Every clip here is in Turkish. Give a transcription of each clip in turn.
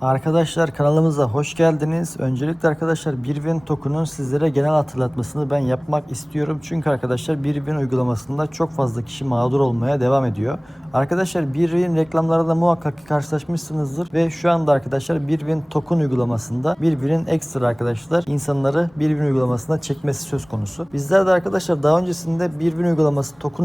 Arkadaşlar kanalımıza hoş geldiniz. Öncelikle arkadaşlar Birwin token'un sizlere genel hatırlatmasını ben yapmak istiyorum. Çünkü arkadaşlar Birwin uygulamasında çok fazla kişi mağdur olmaya devam ediyor. Arkadaşlar Birwin reklamlarında muhakkak ki karşılaşmışsınızdır ve şu anda arkadaşlar Birwin token uygulamasında Birwin'in ekstra arkadaşlar insanları Birwin uygulamasına çekmesi söz konusu. Bizler de arkadaşlar daha öncesinde Birwin uygulaması token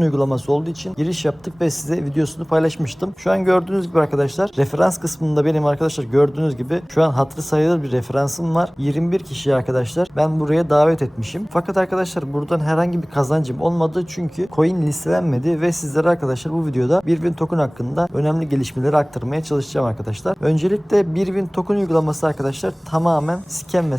uygulaması olduğu için giriş yaptık ve size videosunu paylaşmıştım. Şu an gördüğünüz gibi arkadaşlar referans kısmında benim arkadaşlar gördüğünüz gibi şu an hatırı sayılır bir referansım var. 21 kişi arkadaşlar ben buraya davet etmişim. Fakat arkadaşlar buradan herhangi bir kazancım olmadı çünkü coin listelenmedi ve sizlere arkadaşlar bu videoda Birwin token hakkında önemli gelişmeleri aktarmaya çalışacağım arkadaşlar. Öncelikle Birwin token uygulaması arkadaşlar tamamen scam ve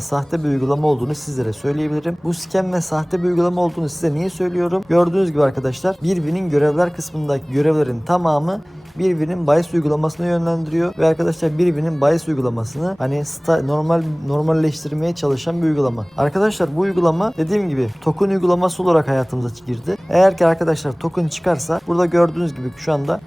sahte bir uygulama olduğunu sizlere söyleyebilirim. Bu scam ve sahte bir uygulama olduğunu size niye söylüyorum? Gördüğünüz gibi arkadaşlar Birwin'in görevler kısmındaki görevlerin tamamı Birwin'in bahis uygulamasına yönlendiriyor ve arkadaşlar Birwin'in bahis uygulamasını hani normal normalleştirmeye çalışan bir uygulama. Arkadaşlar bu uygulama dediğim gibi token uygulaması olarak hayatımıza girdi. Eğer ki arkadaşlar token çıkarsa burada gördüğünüz gibi şu anda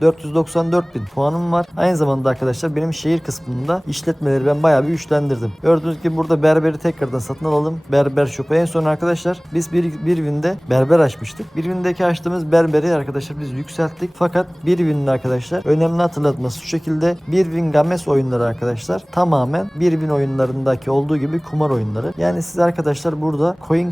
494 bin puanım var. Aynı zamanda arkadaşlar benim şehir kısmında işletmeleri ben bayağı bir güçlendirdim. Gördüğünüz gibi burada berberi tekrardan satın alalım. Berber shop'a en son arkadaşlar biz bir, Birwin'de berber açmıştık. Birwin'deki açtığımız berberi arkadaşlar biz yükselttik. Fakat Birwin'in arkadaşlar önemli hatırlatması şu şekilde Birwin Games oyunları arkadaşlar tamamen Birwin oyunlarındaki olduğu gibi kumar oyunları. Yani siz arkadaşlar burada coin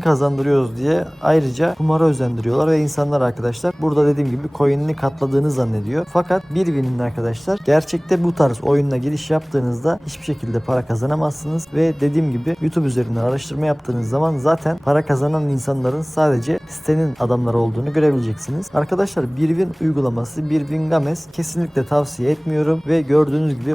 kazandırıyoruz diye ayrıca kumara özendiriyorlar ve insanlar arkadaşlar burada dediğim gibi coin'ini katladığını zannediyor. Fakat Birwin'in arkadaşlar gerçekte bu tarz oyunla giriş yaptığınızda hiçbir şekilde para kazanamazsınız ve dediğim gibi YouTube üzerinden araştırma yaptığınız zaman zaten para kazanan insanların sadece sitenin adamları olduğunu görebileceksiniz. Arkadaşlar Birwin uygulaması Birwin Games kesinlikle tavsiye etmiyorum ve gördüğünüz gibi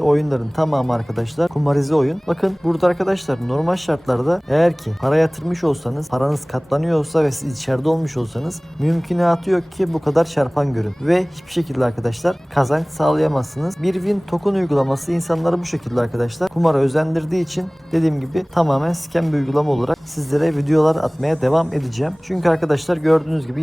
oyunların tamamı arkadaşlar kumarize oyun. Bakın burada arkadaşlar normal şartlarda eğer ki para yatırmış olsanız paranız katlanıyor olsa ve siz içeride olmuş olsanız mümkünatı yok ki bu kadar çarpan görün ve hiçbir şekilde arkadaşlar kazanç sağlayamazsınız. Bir win token uygulaması insanları bu şekilde arkadaşlar kumara özendirdiği için dediğim gibi tamamen scam bir uygulama olarak sizlere videolar atmaya devam edeceğim. Çünkü arkadaşlar gördüğünüz gibi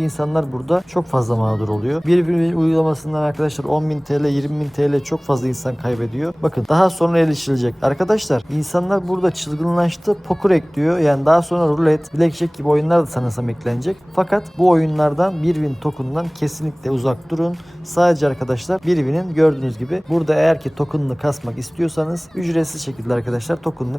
insanlar burada çok fazla mağdur oluyor. Bir uygulamasından arkadaşlar 10.000 TL 20.000 TL çok fazla insan kaybediyor. Bakın daha sonra erişilecek. Arkadaşlar insanlar burada çılgınlaştı. Poker ekliyor. Yani daha sonra rulet, blackjack gibi oyunlar da sanırsam eklenecek. Fakat bu oyunlardan bir win token'dan kesinlikle uzak durun. Sadece arkadaşlar bir win'in gördüğünüz gibi burada eğer ki token'ını kasmak istiyorsanız ücretsiz şekilde arkadaşlar token'ını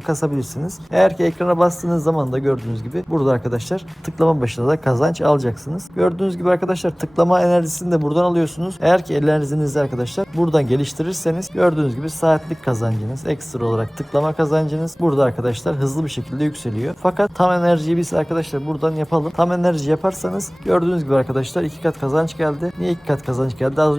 kasabilirsiniz. Eğer ki ekrana bastığınız zaman da gördüğünüz gibi burada arkadaşlar tıklama başına da kazanç alacaksınız. Gördüğünüz gibi arkadaşlar tıklama enerjisini de buradan alıyorsunuz. Eğer ki enerjinizi arkadaşlar buradan geliştirirseniz gördüğünüz gibi saatlik kazancınız ekstra olarak tıklama kazancınız burada arkadaşlar hızlı bir şekilde yükseliyor. Fakat tam enerjiyi biz arkadaşlar buradan yapalım. Tam enerji yaparsanız gördüğünüz gibi arkadaşlar iki kat kazanç geldi. Niye iki kat kazanç geldi? Az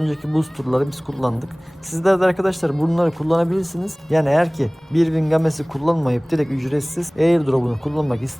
önceki boost turları biz kullandık. Sizler de arkadaşlar bunları kullanabilirsiniz. Yani eğer ki bir win gamesi kullanmayıp direkt ücretsiz airdrop'unu kullanmak isterseniz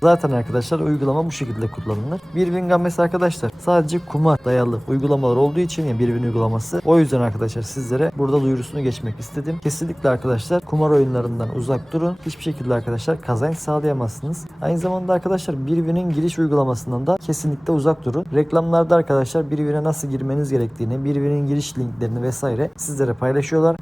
zaten arkadaşlar uygulama bu şekilde kullanılır. Bir win gamesi arkadaşlar sadece kumar dayalı uygulamalar olduğu için ya bir uygulaması. O yüzden arkadaşlar sizlere burada duyurusunu geçmek istedim. Kesinlikle arkadaşlar kumar oyunlarından uzak durun. Hiçbir şekilde arkadaşlar kazanç sağlayamazsınız. Aynı zamanda arkadaşlar bir win'in giriş uygulamasından da kesinlikle uzak durun. Reklamlarda arkadaşlar bir win'e nasıl girmeniz gerektiğini, bir win'in giriş linklerini vesaire sizlere paylaşıyorlar.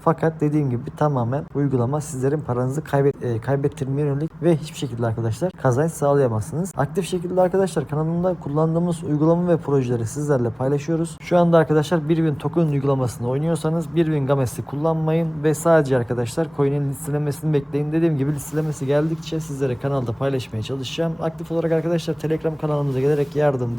Fakat dediğim gibi tamamen uygulama sizlerin paranızı kaybet, e, kaybettirmeye yönelik ve hiçbir şekilde arkadaşlar kazanç sağlayamazsınız. Aktif şekilde arkadaşlar kanalımda kullandığımız uygulama ve projeleri sizlerle paylaşıyoruz. Şu anda arkadaşlar Birwin token uygulamasını oynuyorsanız Birwin Games'i kullanmayın ve sadece arkadaşlar coin'in listelemesini bekleyin. Dediğim gibi listelemesi geldikçe sizlere kanalda paylaşmaya çalışacağım. Aktif olarak arkadaşlar Telegram kanalımıza gelerek yardım,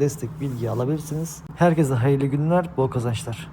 destek, bilgi alabilirsiniz. Herkese hayırlı günler, bol kazançlar.